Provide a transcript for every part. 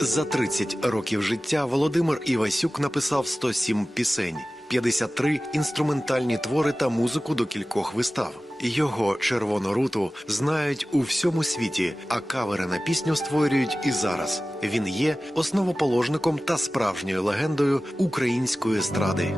За 30 років життя Володимир Івасюк написав 107 пісень, 53 інструментальні твори та музику до кількох вистав. Його червону руту знають у всьому світі, а кавери на пісню створюють і зараз. Він є основоположником та справжньою легендою української естради.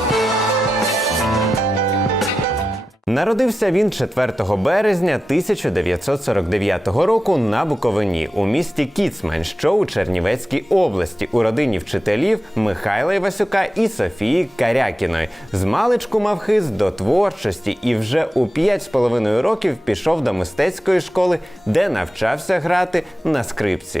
Народився він 4 березня 1949 року на Буковині у місті Кіцмань, що у Чернівецькій області, у родині вчителів Михайла Івасюка і Софії Карякіної. З маличку мав хист до творчості і вже у 5,5 років пішов до мистецької школи, де навчався грати на скрипці.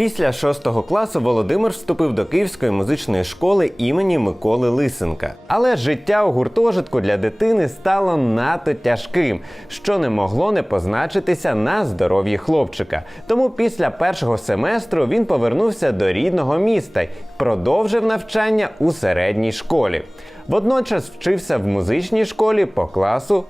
Після шостого класу Володимир вступив до Київської музичної школи імені Миколи Лисенка. Але життя у гуртожитку для дитини стало надто тяжким, що не могло не позначитися на здоров'ї хлопчика. Тому після першого семестру він повернувся до рідного міста й продовжив навчання у середній школі. Водночас вчився в музичній школі по класу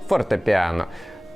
фортепіано.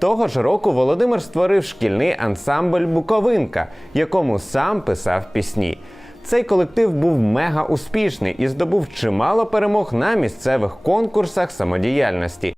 Того ж року Володимир створив шкільний ансамбль Буковинка, якому сам писав пісні. Цей колектив був мега успішний і здобув чимало перемог на місцевих конкурсах самодіяльності.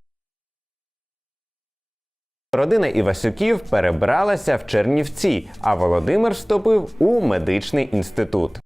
Родина Івасюків перебралася в Чернівці, а Володимир вступив у медичний інститут.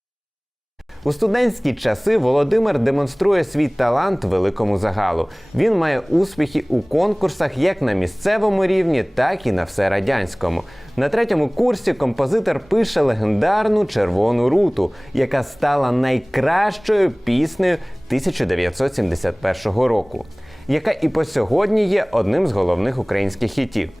У студентські часи Володимир демонструє свій талант великому загалу. Він має успіхи у конкурсах як на місцевому рівні, так і на всерадянському. На третьому курсі композитор пише легендарну червону руту, яка стала найкращою піснею 1971 року, яка і по сьогодні є одним з головних українських хітів.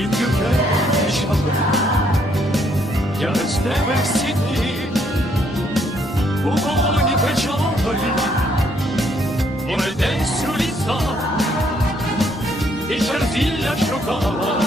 Світлю вічного, я без тебе всі дні, у полоні і ми десь у лісах, і черзілля шукала,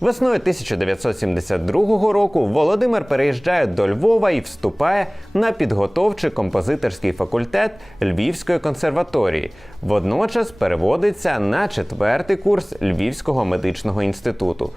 Весною 1972 року Володимир переїжджає до Львова і вступає на підготовчий композиторський факультет Львівської консерваторії. Водночас переводиться на четвертий курс Львівського медичного інституту.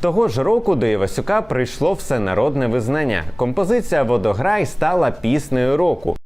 Того ж року до Івасюка прийшло всенародне визнання. Композиція Водограй стала піснею року.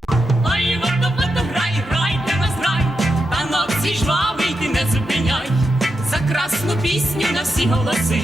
За красну пісню на всі голоси,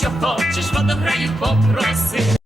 що хочеш, водограю попроси.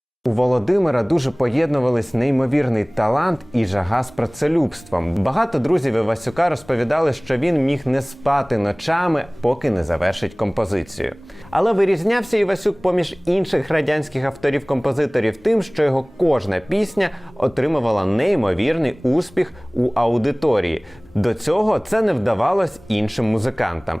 У Володимира дуже поєднувались неймовірний талант і жага з працелюбством. Багато друзів Івасюка розповідали, що він міг не спати ночами, поки не завершить композицію. Але вирізнявся Івасюк поміж інших радянських авторів-композиторів тим, що його кожна пісня отримувала неймовірний успіх у аудиторії. До цього це не вдавалось іншим музикантам.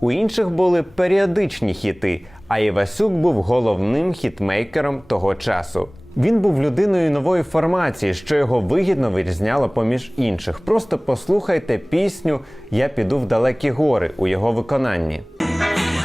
У інших були періодичні хіти, а Івасюк був головним хітмейкером того часу. Він був людиною нової формації, що його вигідно вирізняло поміж інших. Просто послухайте пісню Я піду в далекі гори у його виконанні.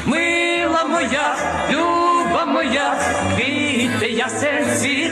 Мила моя, люба моя, квіти ясен світ.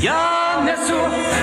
Я несу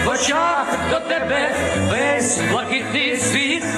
в очах до тебе весь блакитний.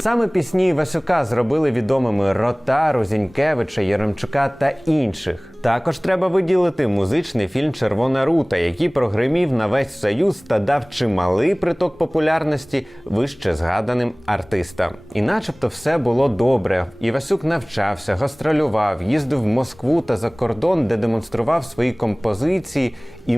Саме пісні Івасюка зробили відомими Ротару, Зінькевича, Яремчука та інших. Також треба виділити музичний фільм Червона рута, який прогримів на весь союз та дав чималий приток популярності вище згаданим артистам. І начебто все було добре. Івасюк навчався, гастролював, їздив в Москву та за кордон, де демонстрував свої композиції і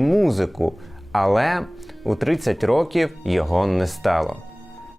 музику. Але у 30 років його не стало.